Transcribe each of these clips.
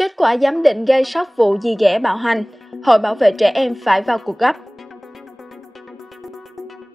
Kết quả giám định gây sốc vụ dì ghẻ bạo hành, Hội Bảo vệ trẻ em phải vào cuộc gấp.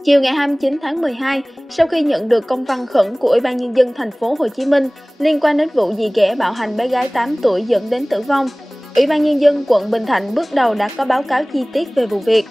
Chiều ngày 29 tháng 12, sau khi nhận được công văn khẩn của Ủy ban nhân dân thành phố Hồ Chí Minh liên quan đến vụ dì ghẻ bạo hành bé gái 8 tuổi dẫn đến tử vong, Ủy ban nhân dân quận Bình Thạnh bước đầu đã có báo cáo chi tiết về vụ việc.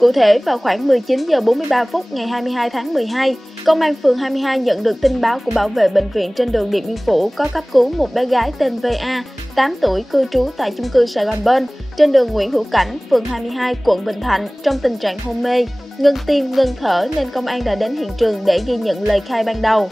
Cụ thể, vào khoảng 19 giờ 43 phút ngày 22 tháng 12, Công an phường 22 nhận được tin báo của bảo vệ bệnh viện trên đường Điện Biên Phủ có cấp cứu một bé gái tên VA, 8 tuổi cư trú tại chung cư Sài Gòn Bên, trên đường Nguyễn Hữu Cảnh, phường 22, quận Bình Thạnh trong tình trạng hôn mê, ngưng tim, ngưng thở nên công an đã đến hiện trường để ghi nhận lời khai ban đầu.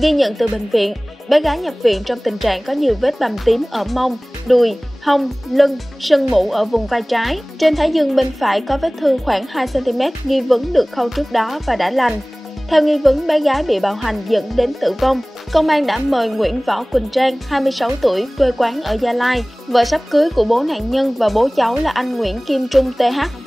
Ghi nhận từ bệnh viện, bé gái nhập viện trong tình trạng có nhiều vết bầm tím ở mông, đùi, hông, lưng, sưng mũ ở vùng vai trái. Trên thái dương bên phải có vết thương khoảng 2cm nghi vấn được khâu trước đó và đã lành. Theo nghi vấn bé gái bị bạo hành dẫn đến tử vong, công an đã mời Nguyễn Võ Quỳnh Trang, 26 tuổi, quê quán ở Gia Lai, vợ sắp cưới của bố nạn nhân và bố cháu là anh Nguyễn Kim Trung TH,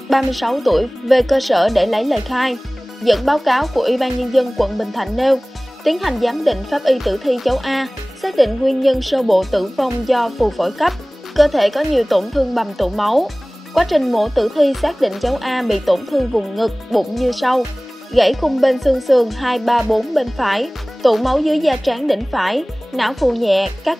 36 tuổi, về cơ sở để lấy lời khai. Dẫn báo cáo của Ủy ban Nhân dân quận Bình Thạnh nêu, tiến hành giám định pháp y tử thi cháu A, xác định nguyên nhân sơ bộ tử vong do phù phổi cấp, cơ thể có nhiều tổn thương bầm tụ máu. Quá trình mổ tử thi xác định cháu A bị tổn thương vùng ngực, bụng như sau, gãy khung bên xương sườn 2, 3, 4 bên phải, tụ máu dưới da trán đỉnh phải, não phù nhẹ, các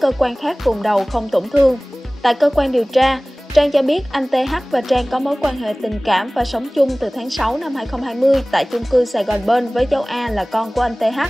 cơ quan khác vùng đầu không tổn thương. Tại cơ quan điều tra, Trang cho biết anh TH và Trang có mối quan hệ tình cảm và sống chung từ tháng 6 năm 2020 tại chung cư Sài Gòn Bên với cháu A là con của anh TH.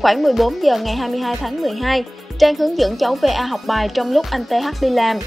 Khoảng 14 giờ ngày 22 tháng 12, Trang hướng dẫn cháu VA học bài trong lúc anh TH đi làm.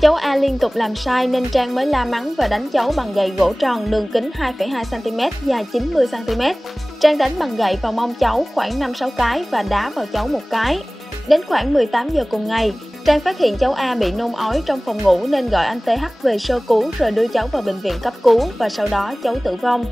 Cháu A liên tục làm sai nên Trang mới la mắng và đánh cháu bằng gậy gỗ tròn đường kính 2,2cm dài 90cm. Trang đánh bằng gậy vào mông cháu khoảng 5-6 cái và đá vào cháu một cái. Đến khoảng 18 giờ cùng ngày, Trang phát hiện cháu A bị nôn ói trong phòng ngủ nên gọi anh TH về sơ cứu rồi đưa cháu vào bệnh viện cấp cứu và sau đó cháu tử vong.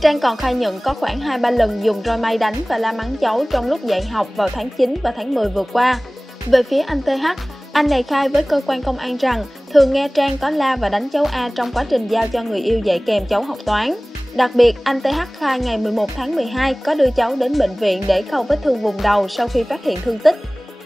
Trang còn khai nhận có khoảng 2-3 lần dùng roi may đánh và la mắng cháu trong lúc dạy học vào tháng 9 và tháng 10 vừa qua. Về phía anh TH, anh này khai với cơ quan công an rằng thường nghe Trang có la và đánh cháu A trong quá trình giao cho người yêu dạy kèm cháu học toán. Đặc biệt, anh TH khai ngày 11 tháng 12 có đưa cháu đến bệnh viện để khâu vết thương vùng đầu sau khi phát hiện thương tích.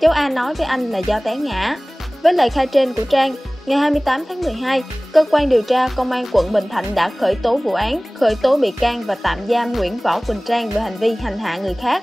Cháu A nói với anh là do té ngã. Với lời khai trên của Trang, ngày 28 tháng 12, cơ quan điều tra công an quận Bình Thạnh đã khởi tố vụ án, khởi tố bị can và tạm giam Nguyễn Võ Quỳnh Trang về hành vi hành hạ người khác.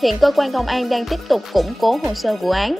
Hiện cơ quan công an đang tiếp tục củng cố hồ sơ vụ án.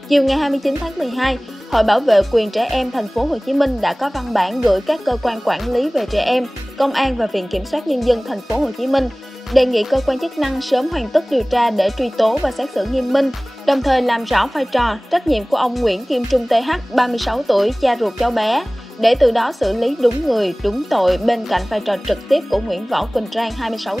Chiều ngày 29 tháng 12, Hội Bảo vệ quyền trẻ em thành phố Hồ Chí Minh đã có văn bản gửi các cơ quan quản lý về trẻ em, công an và Viện Kiểm soát nhân dân thành phố Hồ Chí Minh đề nghị cơ quan chức năng sớm hoàn tất điều tra để truy tố và xét xử nghiêm minh, đồng thời làm rõ vai trò, trách nhiệm của ông Nguyễn Kim Trung TH, 36 tuổi, cha ruột cháu bé, để từ đó xử lý đúng người, đúng tội bên cạnh vai trò trực tiếp của Nguyễn Võ Quỳnh Trang, 26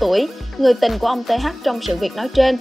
tuổi, người tình của ông TH trong sự việc nói trên.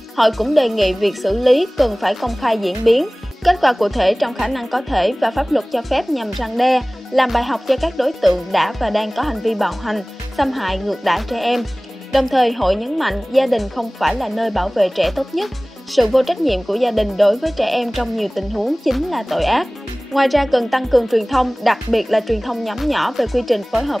Hội cũng đề nghị việc xử lý cần phải công khai diễn biến, kết quả cụ thể trong khả năng có thể và pháp luật cho phép nhằm răng đe, làm bài học cho các đối tượng đã và đang có hành vi bạo hành, xâm hại ngược đãi trẻ em. Đồng thời, hội nhấn mạnh gia đình không phải là nơi bảo vệ trẻ tốt nhất. Sự vô trách nhiệm của gia đình đối với trẻ em trong nhiều tình huống chính là tội ác. Ngoài ra cần tăng cường truyền thông, đặc biệt là truyền thông nhóm nhỏ về quy trình phối hợp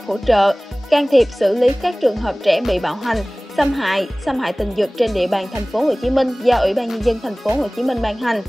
hỗ trợ, can thiệp xử lý các trường hợp trẻ bị bạo hành, xâm hại, xâm hại tình dục trên địa bàn thành phố Hồ Chí Minh do Ủy ban nhân dân thành phố Hồ Chí Minh ban hành.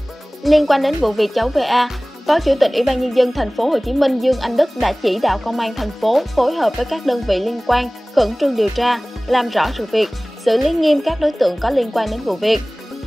Liên quan đến vụ việc cháu VA, Phó Chủ tịch Ủy ban nhân dân thành phố Hồ Chí Minh Dương Anh Đức đã chỉ đạo công an thành phố phối hợp với các đơn vị liên quan khẩn trương điều tra, làm rõ sự việc, xử lý nghiêm các đối tượng có liên quan đến vụ việc.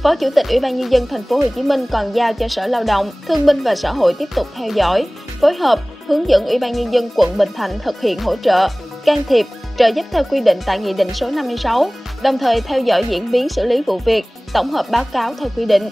Phó Chủ tịch Ủy ban nhân dân thành phố Hồ Chí Minh còn giao cho Sở Lao động, Thương binh và Xã hội tiếp tục theo dõi, phối hợp, hướng dẫn Ủy ban nhân dân quận Bình Thạnh thực hiện hỗ trợ, can thiệp, trợ giúp theo quy định tại Nghị định số 56, đồng thời theo dõi diễn biến xử lý vụ việc, tổng hợp báo cáo theo quy định.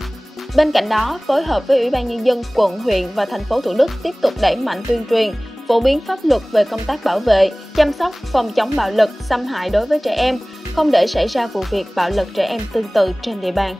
Bên cạnh đó, phối hợp với Ủy ban Nhân dân quận, huyện và thành phố Thủ Đức tiếp tục đẩy mạnh tuyên truyền, phổ biến pháp luật về công tác bảo vệ, chăm sóc, phòng chống bạo lực, xâm hại đối với trẻ em, không để xảy ra vụ việc bạo lực trẻ em tương tự trên địa bàn.